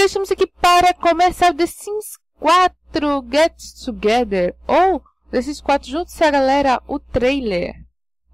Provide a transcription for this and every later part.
porque estamos aqui para começar The Sims 4 Get Together, ou The Sims 4 juntos a galera, o trailer,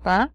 tá?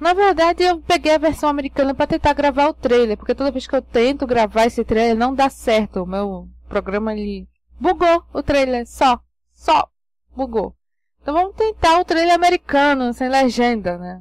Na verdade, eu peguei a versão americana para tentar gravar o trailer, porque toda vez que eu tento gravar esse trailer não dá certo. O meu programa ele bugou o trailer, só, só bugou. Então vamos tentar o trailer americano, sem legenda, né?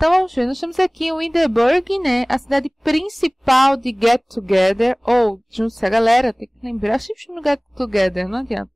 Então vamos ver, nós temos aqui em Winterburg, né? A cidade principal de Get Together, ou junte-se a galera, tem que lembrar, sempre chamo Get Together, não adianta.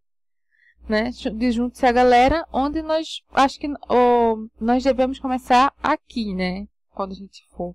Né? De junte-se a galera, onde nós, acho que ou, nós devemos começar aqui, né? Quando a gente for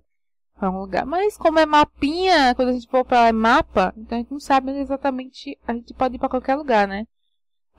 para um lugar. Mas como é mapinha, quando a gente for para mapa, então a gente não sabe exatamente, a gente pode ir para qualquer lugar, né?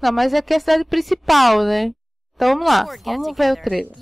Não, mas aqui é a cidade principal, né? Então vamos lá, vamos ver o trailer.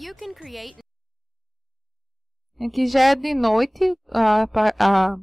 Aqui já é de noite a, a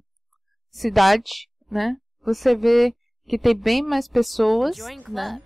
cidade, né? Você vê que tem bem mais pessoas, né?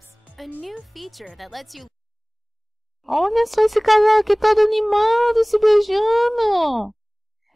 Olha só esse casal aqui todo animado, se beijando.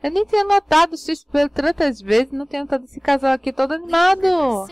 Eu nem tinha notado isso pelo tantas vezes, não tinha notado esse casal aqui todo animado.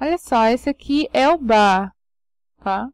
Olha só, esse aqui é o bar, tá?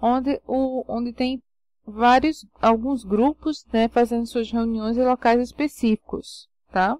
Onde, o, onde tem vários, alguns grupos, né, fazendo suas reuniões em locais específicos, tá?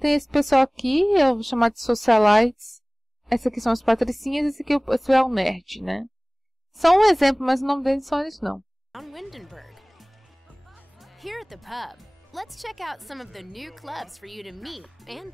Tem esse pessoal aqui, eu vou chamar de socialites. Essa aqui são as patricinhas, esse aqui esse é o nerd, né? Só um exemplo, mas o nome deles são eles não. Here at the pub, let's check out some of the new clubs for you to meet and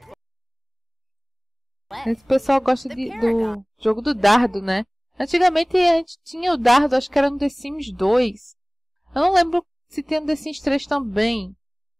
esse pessoal gosta de, do jogo do dardo, né? Antigamente a gente tinha o dardo, acho que era no The Sims 2. Eu não lembro se tem no The Sims 3 também,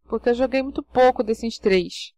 porque eu joguei muito pouco The Sims 3.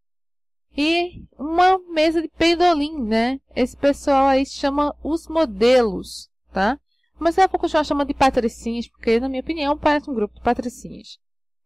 E uma mesa de peidolim, né? Esse pessoal aí se chama os modelos, tá? Mas eu vou continuar chamando de patricinhas, porque na minha opinião parece um grupo de patricinhas.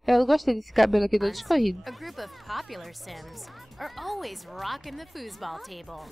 Eu gostei desse cabelo aqui todo escorrido. A group of popular Sims are always rocking the foosball table.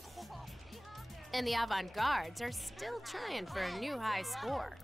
And the avant-gardes are still trying for a new high score.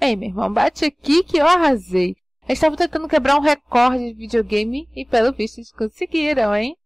Ei, meu irmão, bate aqui que eu arrasei. Eles estavam tentando quebrar um recorde de videogame e pelo visto eles conseguiram, hein?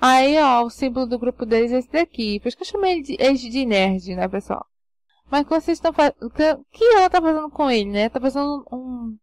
Aí, ó, o símbolo do grupo deles é esse daqui. Por isso que eu chamei eles de, de nerd, né, pessoal? Mas o que vocês estão fazendo... O que ela tá fazendo com ele, né? Tá fazendo um...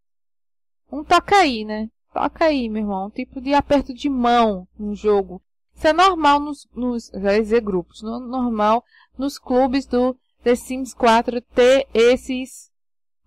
Um toca aí, né? Toca aí, meu irmão. Um tipo de aperto de mão no jogo. Isso é normal nos... nos já dizer grupos. No, normal nos clubes do The Sims 4 ter esses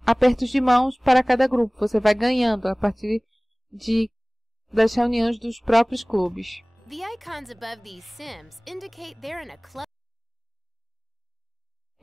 apertos de mãos para cada grupo. Você vai ganhando a partir de das reuniões dos próprios clubes. The icons above these Sims indicate they're in a club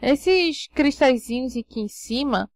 esses cristalzinhos aqui em cima,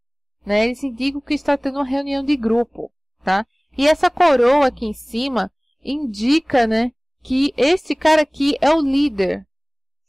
né, eles indicam que está tendo uma reunião de grupo, tá? E essa coroa aqui em cima indica, né, que esse cara aqui é o líder.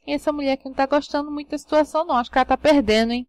E essa mulher aqui não está gostando muito da situação, não. Acho que ela está perdendo, hein?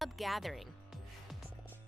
Club gathering.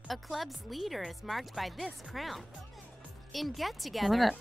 A club's leader is marked by this crown. In get together.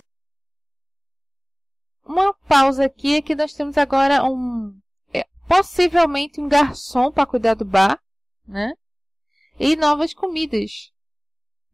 Uma pausa aqui é que nós temos agora um possivelmente um garçom para cuidar do bar, né? E novas comidas,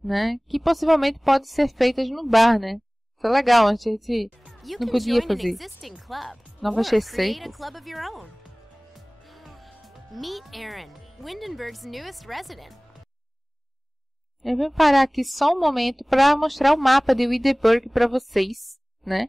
né? Que possivelmente podem ser feitas no bar, né? É legal, a gente não podia fazer novas receitas. Meet Aaron, Windenburg's newest resident. Eu vou parar aqui só um momento para mostrar o mapa de Windenburg para vocês, né?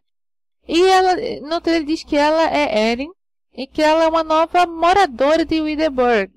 E ela, no trailer diz que ela é Erin, e que ela é uma nova moradora de Winterburg.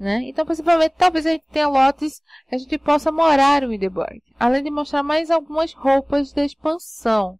Né? Então, possivelmente, talvez a gente tenha lotes que a gente possa morar em Winterburg. Além de mostrar mais algumas roupas da expansão.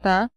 Tá?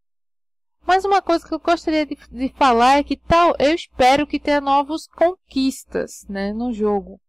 Mas uma coisa que eu gostaria de, de falar é que tal, eu espero que tenha novos conquistas né, no jogo.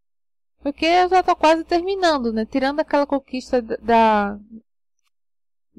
Porque eu já estou quase terminando, né? Tirando aquela conquista da,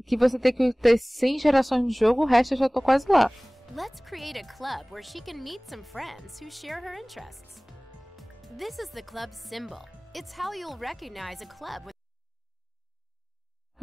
que você tem que ter 100 gerações no jogo, o resto eu já estou quase lá. Let's create a club where she can meet some friends who share her interests. This is the club's symbol. It's how you'll recognize a club with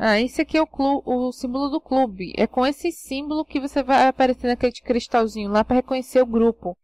ah, esse aqui é o, clube, o símbolo do clube. É com esse símbolo que você vai aparecer naquele cristalzinho lá para reconhecer o grupo.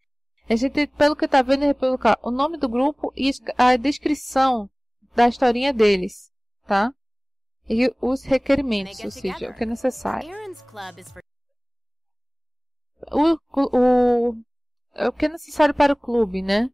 A gente, pelo que está vendo, é colocar o nome do grupo e a descrição da historinha deles, tá? e os requerimentos, ou seja, o que é necessário. O, o, o que é necessário para o clube, né?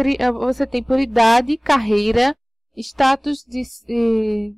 Eh, você tem por idade, carreira, status de, de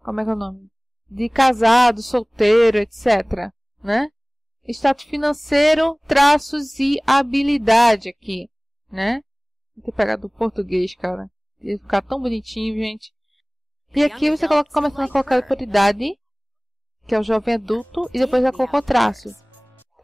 como é que é o nome? De casado, solteiro, etc, né? Status financeiro, traços e habilidade aqui, né? Vou ter pegado o português, cara. Ia ficar tão bonitinho, gente. E aqui você coloca, começando a colocar por idade, que é o jovem adulto, e depois já colocou traço.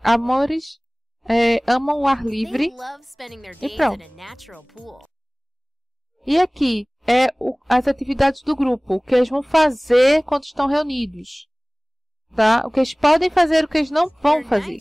Amores é, amam o ar livre. E pronto. E aqui é o, as atividades do grupo, o que eles vão fazer quando estão reunidos. Tá? O que eles podem fazer e o que eles não vão fazer.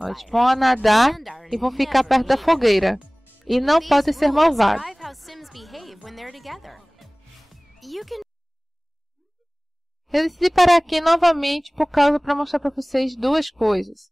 Eles vão nadar e vão ficar perto da fogueira. E não podem ser malvados. Eu decidi parar aqui novamente por causa para mostrar para vocês duas coisas.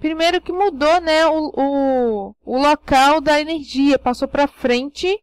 Primeiro que mudou, né, o, o, o local da energia, passou para frente.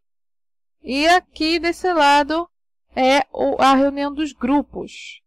E aqui desse lado é o, a reunião dos grupos.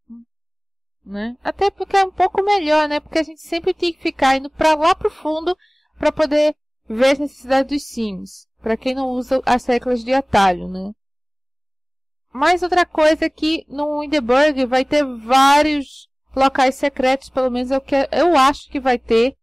Né? Até porque é um pouco melhor, né? Porque a gente sempre tem que ficar indo para lá pro fundo para poder ver as necessidades dos sims. Para quem não usa as teclas de atalho, né? Mais outra coisa é que no Hindenburg vai ter vários locais secretos, pelo menos é o que eu acho que vai ter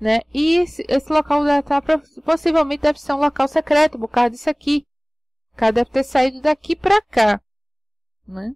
né? E esse, esse local deve estar, possivelmente deve ser um local secreto, por causa disso aqui. O cara deve ter saído daqui para cá, né?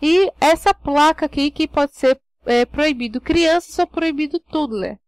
E essa placa aqui que pode ser é, proibido crianças ou proibido toddler.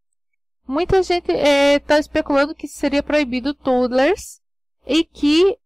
Muita gente está é, especulando que seria proibido toddlers e que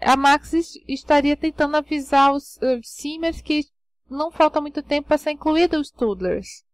a Max estaria tentando avisar os simmers que não falta muito tempo para ser incluído os toddlers,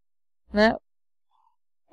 né?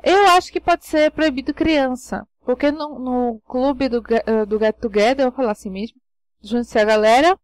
Eu acho que pode ser proibido criança. Porque no, no clube do, uh, do Get Together, eu vou falar assim mesmo, junte-se a galera,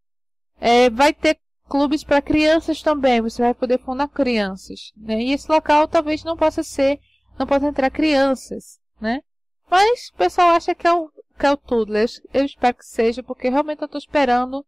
é, vai ter clubes para crianças também. Você vai poder fundar crianças. Né? E esse local talvez não possa ser, não possa entrar crianças, né? Mas o pessoal acha que é o, que é o Toddler. Eu espero que seja, porque realmente eu estou esperando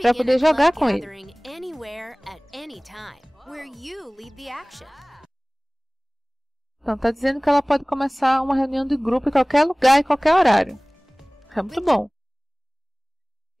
para poder jogar com ele. Então, tá dizendo que ela pode começar uma reunião de grupo em qualquer lugar e qualquer horário. É muito bom.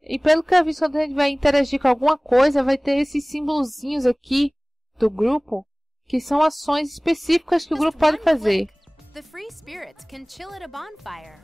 E pelo que eu vi, quando a gente vai interagir com alguma coisa, vai ter esses símbolozinhos aqui do grupo, que são ações específicas que o grupo pode fazer. The free spirits can chill at a bonfire.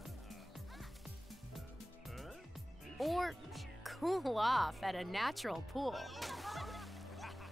Or cool off at a natural pool.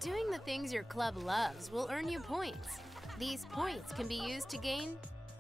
Doing the things your club loves will earn you points. These points can be used to gain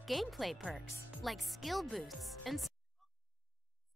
gameplay perks, like skill boosts and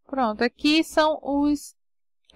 Pronto, aqui são os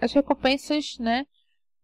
as recompensas, né,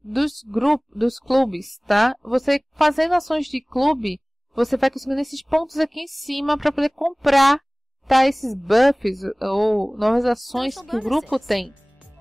dos grupos, dos clubes, tá? Você fazendo ações de clube, você vai conseguindo esses pontos aqui em cima para poder comprar, tá? Esses buffs ou novas ações que o grupo tem,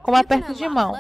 como aperto de mão.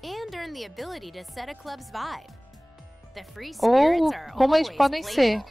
And earn the ability to set a club's vibe ou como eles podem ser.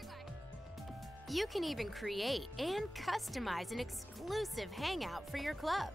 You can even create and customize an exclusive hangout for your club.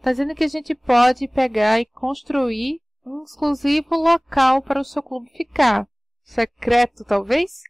Tá dizendo que a gente pode pegar e construir um exclusivo local para o seu clube ficar. Secreto, talvez,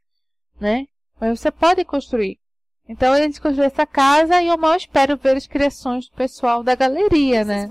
né? Mas você pode construir. Então, a gente construiu essa casa e eu mal espero ver as criações do pessoal da galeria, né?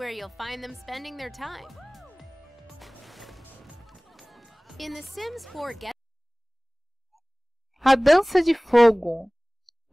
A dança de fogo,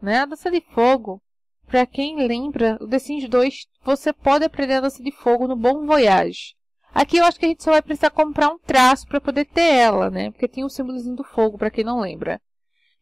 né? A dança de fogo, para quem lembra, o The Sims 2, você pode aprender a dança de fogo no Bom Voyage. Aqui eu acho que a gente só vai precisar comprar um traço para poder ter ela, né? Porque tem o símbolozinho do fogo, para quem não lembra.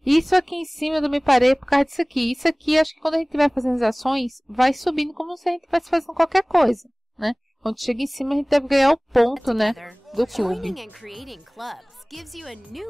Isso aqui em cima eu me parei por causa disso aqui. Isso aqui, acho que quando a gente vai fazendo as ações, vai subindo como se a gente estivesse fazendo qualquer coisa, né? Quando chega em cima, a gente deve ganhar o ponto, né? Do clube.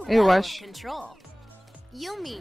Eu acho.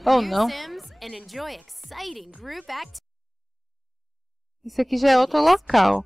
Ou oh, não. Isso aqui já é outro local.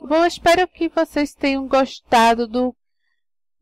Bom, espero que vocês tenham gostado do,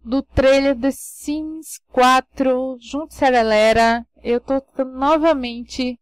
do trailer The Sims 4 junto a galera. Eu tô novamente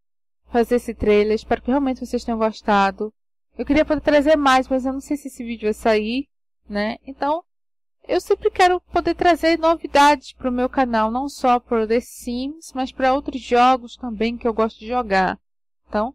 fazer esse trailer. Espero que realmente vocês tenham gostado. Eu queria poder trazer mais, mas eu não sei se esse vídeo vai sair, né? Então, eu sempre quero poder trazer novidades para o meu canal, não só para The Sims, mas para outros jogos também que eu gosto de jogar. Então,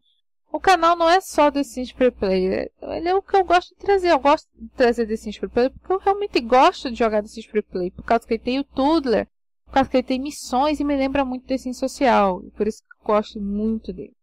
o canal não é só The Sims Free Play, ele é o que eu gosto de trazer. Eu gosto de trazer The Sims Free porque eu realmente gosto de jogar The Sims Free Play, por causa que ele tem o Toodler, por causa que ele tem missões e me lembra muito The Sims Social, por isso que eu gosto muito dele.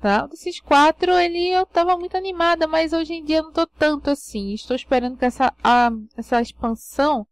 Tá? O Sims 4, ele, eu tava muito animada, mas hoje em dia não tô tanto assim. Estou esperando que essa, a, essa expansão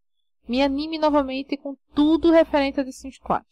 me anime novamente com tudo referente a The Sims 4.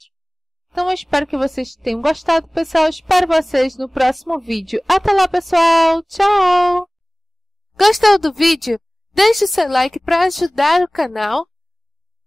Então eu espero que vocês tenham gostado, pessoal. Espero vocês no próximo vídeo. Até lá, pessoal. Tchau! Gostou do vídeo? Deixe seu like para ajudar o canal.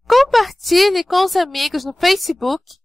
Compartilhe com os amigos no Facebook.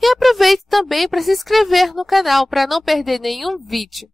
E aproveite também para se inscrever no canal para não perder nenhum vídeo.